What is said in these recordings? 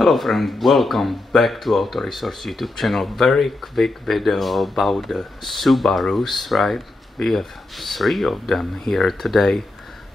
Hello friend, welcome back to Auto Resource YouTube channel. Very quick video about the Subarus, right? We have three of them here today.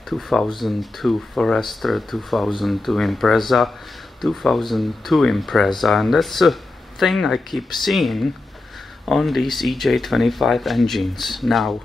2002 Forester, 2002 Impreza, 2002 Impreza and that's a thing I keep seeing on these EJ25 engines. Now,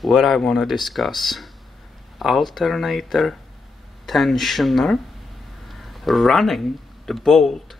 what I want to discuss. Alternator, tensioner, running the bolt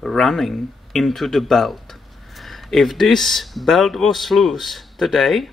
running into the belt. If this belt was loose today,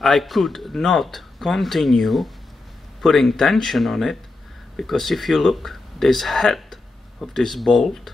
I could not continue putting tension on it because if you look, this head of this bolt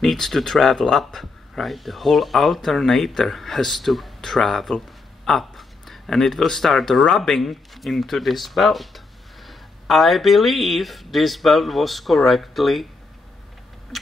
needs to travel up, right? The whole alternator has to travel up and it will start rubbing into this belt. I believe this belt was correctly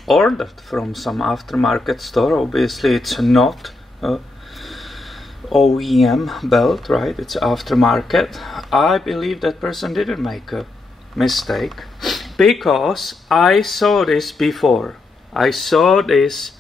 ordered from some aftermarket store. Obviously, it's not OEM belt, right? It's aftermarket. I believe that person didn't make a mistake because I saw this before. I saw this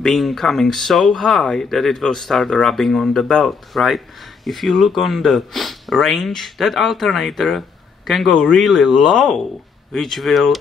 being coming so high that it will start rubbing on the belt, right? If you look on the range, that alternator can go really low, which will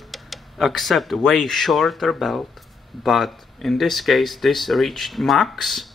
accept way shorter belt, but in this case this reached max.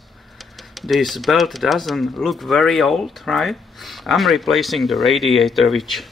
This belt doesn't look very old, right? I'm replacing the radiator which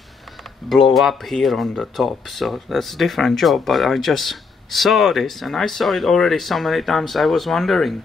blow up here on the top, so that's a different job, but I just saw this and I saw it already so many times I was wondering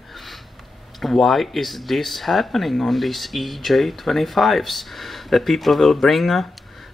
why is this happening on these EJ25s that people will bring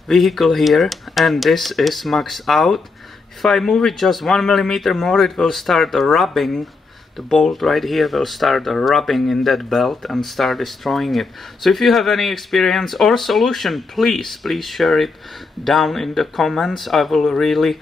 vehicle here and this is maxed out. If I move it just one millimeter more it will start rubbing. The bolt right here will start rubbing in that belt and start destroying it. So if you have any experience or solution please please share it down in the comments. I will really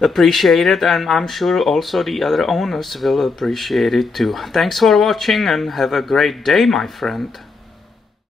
appreciate it and I'm sure also the other owners will appreciate it too. Thanks for watching and have a great day my friend